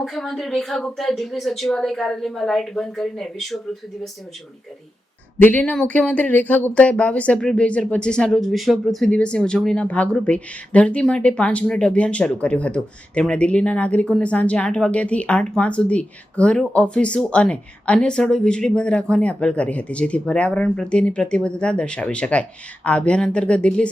મુખ્યમંત્રી રેખા ગુપ્તાએ દિલ્હી સચિવાલય કાર્યાલયમાં લાઇટ બંધ કરીને વિશ્વ પૃથ્વી દિવસની ઉજવણી કરી. દિલ્હીના મુખ્યમંત્રી રેખા ગુપ્તાએ બાવીસ એપ્રિલ બે હજાર પચીસના રોજ વિશ્વ પૃથ્વી દિવસની ઉજવણીના ભાગરૂપે ધરતી માટે પાંચ મિનિટ અભિયાન શરૂ કર્યું હતું. તેમણે દિલ્હીના નાગરિકોને સાંજે આઠ વાગ્યાથી આઠ પાંચ સુધી ઘરો, ઓફિસો અને અન્ય સ્થળોએ વીજળી બંધ રાખવાની અપીલ કરી હતી, જેથી પર્યાવરણ પ્રત્યેની પ્રતિબદ્ધતા દર્શાવી શકાય. આ અભિયાન અંતર્ગત દિલ્હી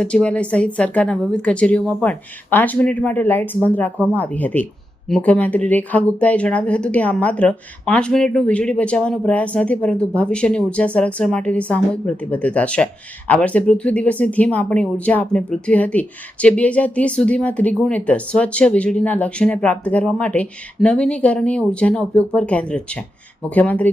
સચિવાલય સહિત સરકારના વિવિધ કચેરીઓમાં પણ પાંચ મિનિટ માટે લાઇટ્સ બંધ રાખવામાં આવી હતી. મુખ્યમંત્રી રેખા ગુપ્તાએ જણાવ્યું હતું કે આ માત્ર પાંચ મિનિટનું વીજળી બચાવવાનો પ્રયાસ નથી, પરંતુ ભવિષ્યની ઊર્જા સંરક્ષણ માટેની સામૂહિક પ્રતિબદ્ધતા છે. આ વર્ષે પૃથ્વી દિવસની થીમ આપણી ઊર્જા, આપણી પૃથ્વી હતી, જે બે હજાર ત્રીસ સુધીમાં ત્રિગુણિત સ્વચ્છ વીજળીના લક્ષ્યને પ્રાપ્ત કરવા માટે નવીનીકરણીય ઉર્જાના ઉપયોગ પર કેન્દ્રિત છે. મુખ્યમંત્રી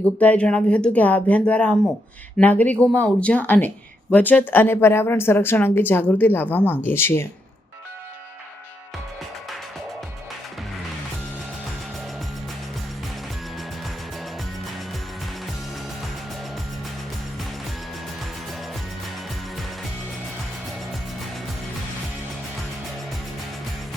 ગુપ્તાએ જણાવ્યું હતું કે આ અભિયાન દ્વારા અમો નાગરિકોમાં ઊર્જા અને બચત અને પર્યાવરણ સંરક્ષણ અંગે જાગૃતિ લાવવા માંગીએ છીએ.